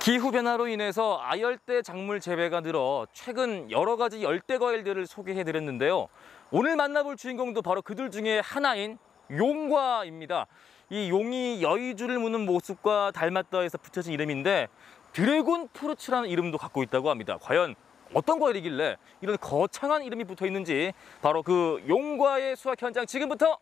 기후 변화로 인해서 아열대 작물 재배가 늘어 최근 여러 가지 열대 과일들을 소개해 드렸는데요. 오늘 만나볼 주인공도 바로 그들 중에 하나인 용과입니다. 이 용이 여의주를 무는 모습과 닮았다 해서 붙여진 이름인데 드래곤 프루츠라는 이름도 갖고 있다고 합니다. 과연 어떤 과일이길래 이런 거창한 이름이 붙어 있는지 바로 그 용과의 수확 현장 지금부터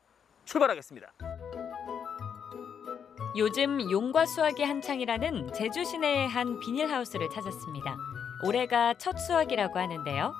출발하겠습니다. 요즘 용과 수확이 한창이라는 제주 시내의 한 비닐하우스를 찾았습니다. 올해가 첫 수확이라고 하는데요.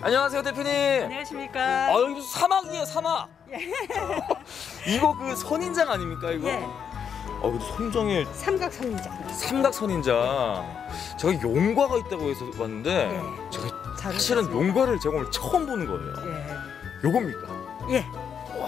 안녕하세요 대표님. 안녕하십니까. 아 여기 사막이에요 사막. 이거 그 선인장 아닙니까 이거? 예, 아 근데 선인장에 삼각선이장. 삼각 선인장. 제가 용과가 있다고 해서 왔는데 예. 제가 잘 사실은. 용과를 제가 오늘 처음 보는 거예요. 요겁니까? 예,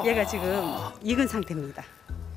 예. 얘가 지금 익은 상태입니다.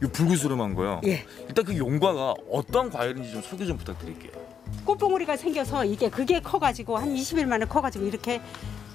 이 불구스름한 거요. 예. 일단 그 용과가 어떤 과일인지 좀 소개 좀 부탁드릴게요. 꽃봉오리가 생겨서 이게 그게 커가지고 한 20일 만에 커가지고 이렇게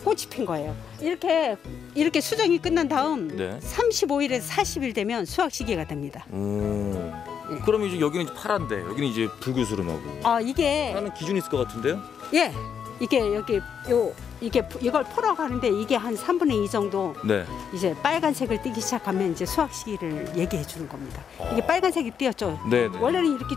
꽃이 핀 거예요. 이렇게 이렇게 수정이 끝난 다음 네. 35일에서 40일 되면 수확 시기가 됩니다. 오. 예. 그럼 이제 여기는 이제 파란데 여기는 이제 불구스름하고. 아 이게 하는 기준이 있을 것 같은데요? 예 이게 여기 요 이게 이걸 포라고 하는데 이게 한 3분의 2 정도 네. 이제 빨간색을 띄기 시작하면 이제 수확 시기를 얘기해 주는 겁니다. 이게 빨간색이 띄었죠. 네 네. 원래는 이렇게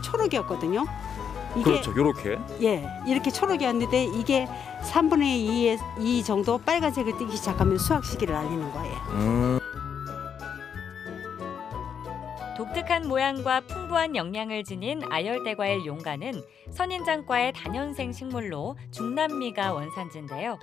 초록이었거든요. 이게 그렇죠. 요렇게. 예 이렇게 초록이었는데 이게 3분의 2의 2 정도 빨간색을 띄기 시작하면 수확 시기를 알리는 거예요. 음. 독특한 모양과 풍부한 영양을 지닌 아열대과일 용과는 선인장과의 단연생 식물로 중남미가 원산지인데요.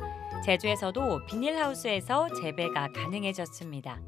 제주에서도 비닐하우스에서 재배가 가능해졌습니다.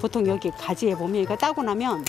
보통 여기 가지에 보면 이거 따고 나면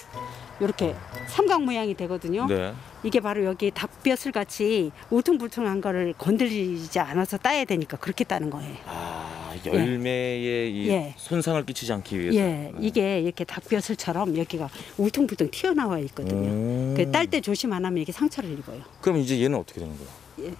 이렇게 삼각 모양이 되거든요. 네. 이게 바로 여기 닭뼈슬 같이 울퉁불퉁한 거를 건드리지 않아서 따야 되니까 그렇게 따는 거예요. 아 열매에 이 예. 손상을 끼치지 않기 위해서. 예, 이게 이렇게 닭뼈슬처럼 여기가 울퉁불퉁 튀어나와 있거든요. 음. 그딸때 조심 안 하면 이게 상처를 입어요. 그럼 이제 얘는 어떻게 되는 거야?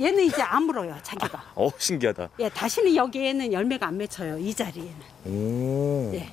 얘는 이제 안 물어요, 자기가. 어 신기하다. 예, 다시는 여기에는 열매가 안 맺혀요, 이 자리에는. 오. 예.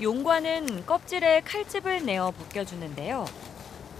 용과는 껍질에 칼집을 내어 벗겨주는데요.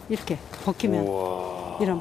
이렇게 벗기면 우와. 이런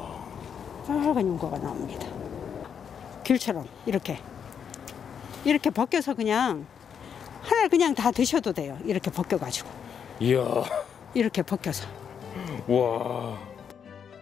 빨간 용과가 나옵니다. 귤처럼 이렇게 이렇게 벗겨서 그냥 하나 그냥 다 드셔도 돼요. 이렇게 벗겨가지고 이야. 이렇게 벗겨서 와.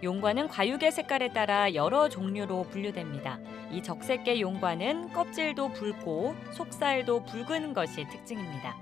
용과는 과육의 색깔에 따라 여러 종류로 분류됩니다. 이 적색계 용과는 껍질도 붉고 속살도 붉은 것이 특징입니다.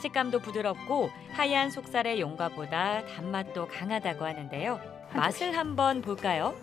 식감도 부드럽고 하얀 속살의 용과보다 단맛도 강하다고 하는데요. 맛을 한번 볼까요?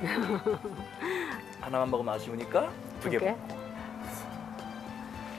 하나만 먹으면 아쉬우니까 두개두 개? 먹고.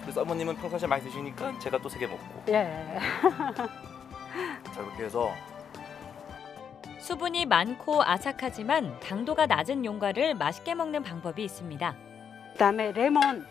그래서 어머님은 평상시에 많이 드시니까 제가 또 세 개 먹고. 예. 자 이렇게 해서 수분이 많고 아삭하지만 당도가 낮은 용과를 맛있게 먹는 방법이 있습니다. 그다음에 레몬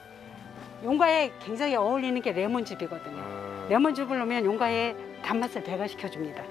용과에 굉장히 어울리는 게 레몬즙이거든요. 레몬즙을 넣으면 용과의 단맛을 배가시켜 줍니다.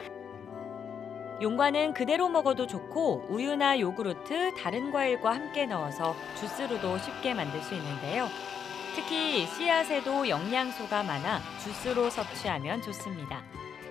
용과는 그대로 먹어도 좋고 우유나 요구르트, 다른 과일과 함께 넣어서 주스로도 쉽게 만들 수 있는데요. 특히 씨앗에도 영양소가 많아 주스로 섭취하면 좋습니다.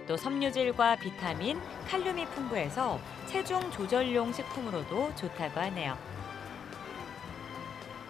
또 섬유질과 비타민, 칼륨이 풍부해서 체중 조절용 식품으로도 좋다고 하네요.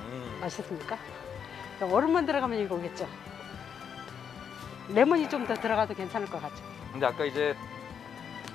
음. 맛있습니까? 얼음만 들어가면 이거 오겠죠. 레몬이 좀 더 들어가도 괜찮을 것 같죠. 근데 아까 이제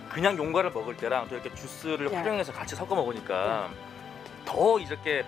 그냥 용과를 먹을 때랑 또 이렇게 주스를 예. 활용해서 같이 섞어 먹으니까 더 이렇게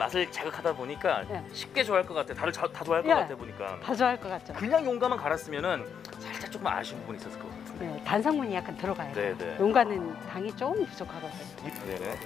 맛을 자극하다 보니까 예. 쉽게 좋아할 것 같아. 다들 자- 다 좋아할 것 예. 같아 보니까. 다 좋아할 것 같죠. 그냥 용과만 갈았으면은 살짝 조금 아쉬운 부분이 있었을 것 같은데. 네, 단성분이 약간 들어가요. 네 네. 용과는 당이 조금 부족하거든요. 네네.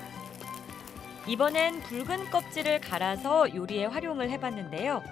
이번엔 붉은 껍질을 갈아서 요리에 활용을 해봤는데요.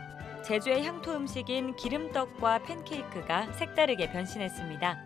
제주의 향토 음식인 기름떡과 팬케이크가 색다르게 변신했습니다.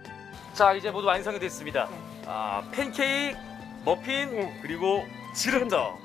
자 이제 모두 완성이 됐습니다. 네. 아 팬케이크, 머핀 네. 그리고 지름떡.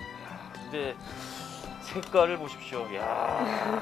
이제 색깔을 보십시오. 야.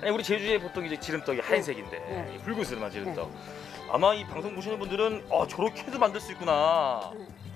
아니, 우리 제주에 보통 이제 지름떡이 하얀색인데 네. 이 붉은스름한 지름떡. 아마 이 방송 보시는 분들은 어 저렇게도 만들 수 있구나.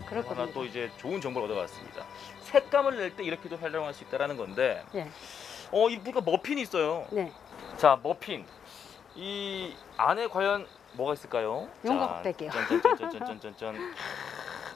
그럴 하나 겁니다. 또 이제 좋은 정보를 얻어갔습니다. 색감을 낼 때 이렇게도 활용할 수 있다라는 건데. 예. 어, 이 보니까 머핀이 있어요. 네. 자, 머핀. 이 안에 과연 뭐가 있을까요? 용과 자, 껍데기요.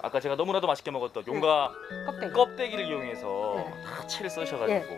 아까 제가 너무나도 맛있게 먹었던 용과 껍데기. 껍데기를 이용해서 네. 다 채를 써셔가지고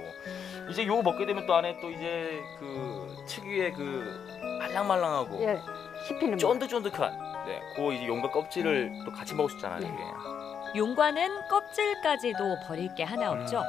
이제 요거 먹게 되면 또 안에 또 이제 그 특유의 그 말랑말랑하고 예, 씹히는 맛. 쫀득쫀득한 네, 그 이제 용과 껍질을 또 같이 먹을 수 있잖아요. 네. 이게. 용과는 껍질까지도 버릴 게 하나 없죠.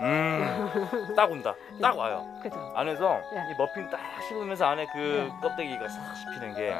음, 딱 온다. 딱 와요. 그죠. 안에서 예. 이 머핀 딱 씹으면서 안에 그 예. 껍데기가 싹 씹히는 게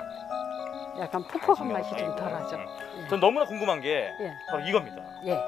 약간 퍽퍽한 신기하다. 맛이 좀 덜하죠. 음. 예. 전 너무나 궁금한 게 예, 바로 이겁니다. 예.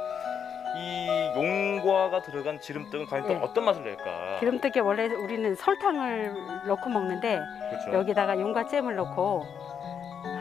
이 용과가 들어간 지름떡은 과연 또 예. 어떤 맛을 낼까? 기름떡에 원래 우리는 설탕을 넣고 먹는데 그렇죠. 여기다가 용과 잼을 넣고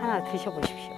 하나 드셔보십시오.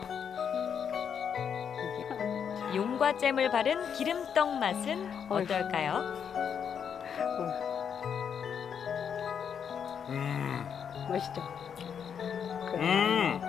이게 용과 잼을 바른 기름떡 맛은. 어떨까요? 음, 멋있죠. 그 음,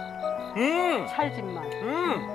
음, 찰진 맛. 음.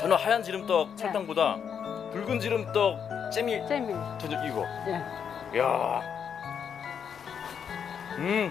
저는 하얀 지름떡 설탕보다 붉은 지름떡 잼이 잼이. 더 이거. 예. 야. 음.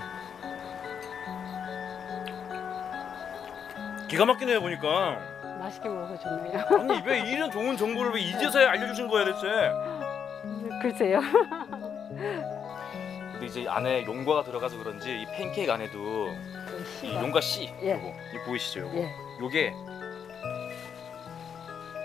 기가 막히네요 보니까. 맛있게 먹어 좋네요. 아니 왜 이런 좋은 정보를 왜 이제서야 알려주신 거야 대체? 글쎄요. 이제 안에 용과가 들어가서 그런지 이 팬케이크 안에도 그 이. 용과 씨 예. 요거 이 보이시죠 요거 예. 요게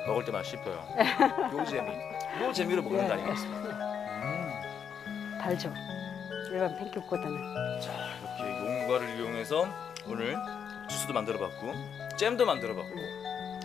먹을 때만 씹혀요. 요 재미, 요 재미로 먹는 거 예. 아니겠습니까? 음. 달죠. 일반 팬케이크보다는. 자 이렇게 용과를 이용해서 오늘 주스도 만들어봤고 잼도 만들어봤고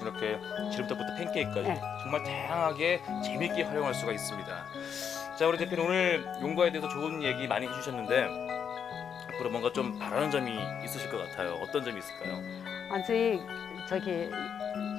이렇게 지름떡부터 팬케이크까지 네. 정말 다양하게 재미있게 활용할 수가 있습니다. 자 우리 대표님 오늘 용과에 대해서 좋은 얘기 많이 해주셨는데 앞으로 뭔가 좀 바라는 점이 있으실 것 같아요. 어떤 점이 있을까요? 아직 저기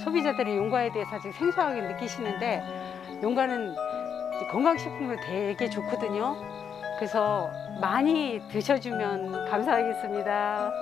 소비자들이 용과에 대해서 아직 생소하게 느끼시는데 용과는 건강식품으로 되게 좋거든요. 그래서 많이 드셔주면 감사하겠습니다.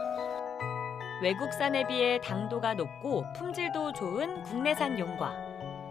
외국산에 비해 당도가 높고 품질도 좋은 국내산 용과.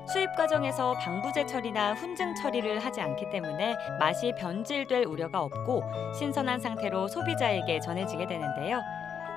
수입 과정에서 방부제 처리나 훈증 처리를 하지 않기 때문에 맛이 변질될 우려가 없고 신선한 상태로 소비자에게 전해지게 되는데요.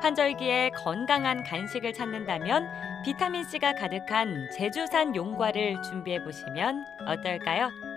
환절기에 건강한 간식을 찾는다면 비타민 C가 가득한 제주산 용과를 준비해 보시면 어떨까요?